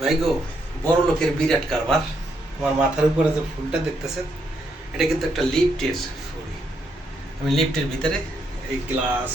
ভাই গো, বড় লোকের বিরাট কারবার। আমার মাথার উপরে যে ফুলটা দেখতেছেন, এটা কিন্তু একটা লিফটের ফুল। আমি লিফটের ভিতরে এই গ্লাস,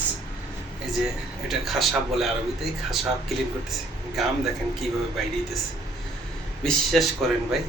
এই যে এটা খাসা বলে আরবিতে এই খাসাব ক্লিন করতেছি। গাম দেখেন কীভাবে বাইরে দিতেছে বিশ্বাস করেন ভাই,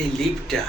এই লিফটটা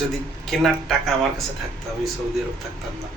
যদি কেনার টাকা আমার কাছে থাকতো, আমি সৌদি আরব থাকতাম না।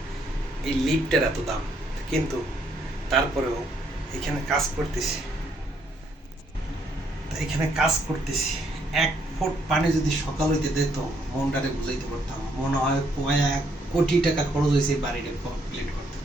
এই লিফটের এত দাম। কিন্তু তারপরেও এখানে কাজ করতেছি। এখানে কাজ করতেছি। এক ফুট পানি যদি সকাল হইতে দিত, মনটারে বুঝাইতে পারতাম মনে হয় কয়েক কোটি টাকা খরচ হয়েছে বাড়িটা কমপ্লিট করতে।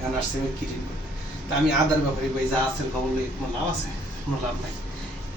এখন আসছে আমি ক্লিন করতে। তা আমি আদার ব্যাপারে ভাই যা আছে খবর লই, কোনো লাভ আছে? কোনো লাভ নাই।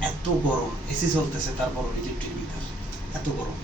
এত গরম এসি চলতেছে, তারপর ইলেকট্রিক ভিতর এত গরম।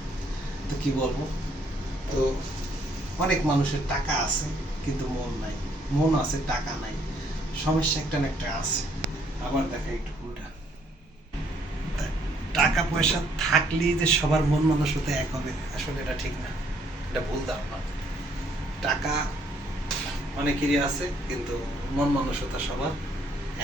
তো কি বলব? তো অনেক মানুষের টাকা আছে, কিন্তু মন নাই। মন আছে, টাকা নাই। সমস্যা একটা না একটা আছে। আবার দেখা একটু উল্টা। টাকা পয়সা থাকলেই যে সবার মন মানসিকতা এক হবে, আসলে এটা ঠিক না। এটা ভুল ধারণা। টাকা অনেকেরই আছে, কিন্তু মন মানসিকতা সবার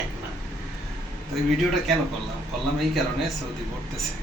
এক না। তো এই ভিডিওটা কেন করলাম? করলাম এই কারণে সৌদি পড়তেছে।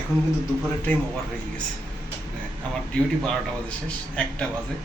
এখন কিন্তু দুপুরের টাইম ওভার হয়ে গেছে। মানে আমার ডিউটি বারোটা বাজে শেষ, একটা বাজে।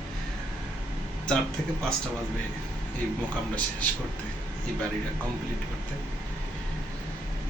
চার থেকে পাঁচটা বাজবে এই মোকামটা শেষ করতে, এই বাড়িটা কমপ্লিট করতে।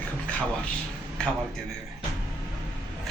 এখন খাবার। খাবার কে দেবে?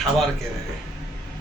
খাবার কে দেবে?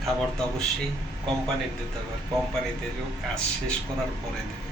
খাবার তো অবশ্যই কোম্পানির দিতে হবে। কোম্পানি দেবেও কাজ শেষ করার পরে দেবে।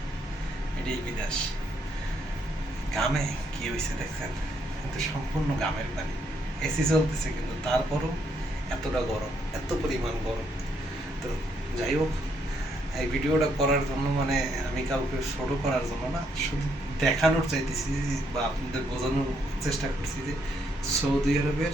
এটাই বিদেশ গ্রামে কি হয়েছে দেখছেন? কিন্তু সম্পূর্ণ গ্রামের বাড়ি। এসি চলতেছে কিন্তু তারপরও এতটা গরম, এত পরিমাণ গরম। তো যাই হোক, এই ভিডিওটা করার জন্য মানে আমি কাউকে ছোট করার জন্য না, শুধু দেখানোর চাইতেছি বা আপনাদের বোঝানোর চেষ্টা করছি যে সৌদি আরবের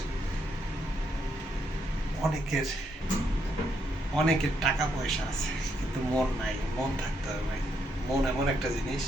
অনেকের অনেকের টাকা পয়সা আছে, কিন্তু মন নাই, মন থাকতে হবে ভাই। মন এমন একটা জিনিস,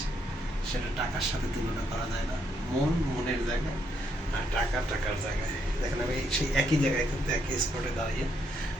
সেটা টাকার সাথে তুলনা করা যায় না। মন মনের জায়গায় আর টাকা টাকার জায়গায়। দেখেন আমি সেই একই জায়গায় কিন্তু একই স্পটে দাঁড়িয়ে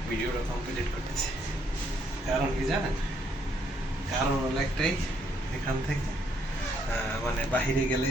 ভিডিওটা কমপ্লিট করতেছি। কারণ কি জানেন? কারণ হলো একটাই, এখান থেকে মানে বাহিরে গেলে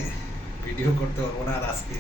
ভিডিও করতে পারব না আর আজকে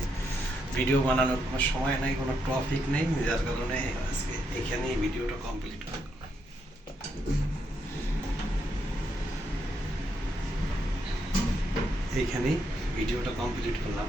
ভিডিও বানানোর কোনো সময় নাই, কোনো টপিক নেই, যার কারণে আজকে এখানেই ভিডিওটা কমপ্লিট করব এইখানেই ভিডিওটা কমপ্লিট করলাম।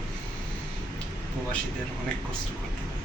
প্রবাসীদের অনেক কষ্ট করতে হয়।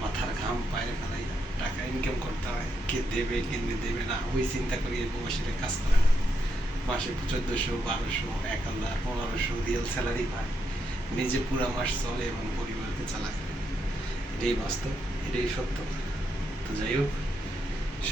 মাথার ঘাম পায়ে ফেলাই টাকা ইনকাম করতে হয়, কে দেবে কে দেবে না, ওই চিন্তা করি এই প্রবাসীরা কাজ করে মাসে চোদ্দোশো, বারোশো, এক হাজার, পনেরোশো রিয়েল স্যালারি পায়। নিজে পুরো মাস চলে এবং পরিবারকে চালায়, এটাই বাস্তব, এটাই সত্য। তো যাই হোক,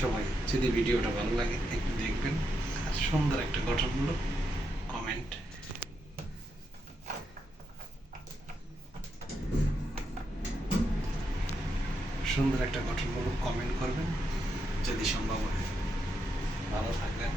সবাই যদি ভিডিওটা ভালো লাগে, একটু দেখবেন। আর সুন্দর একটা গঠনমূলক কমেন্ট সুন্দর একটা গঠনমূলক কমেন্ট করবেন। যদি সম্ভব হয়, ভালো থাকবেন,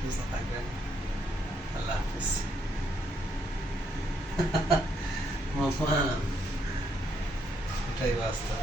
সুস্থ থাকবেন। আল্লাহ হাফিজ। এটাই বাস্তব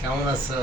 কেমন আছো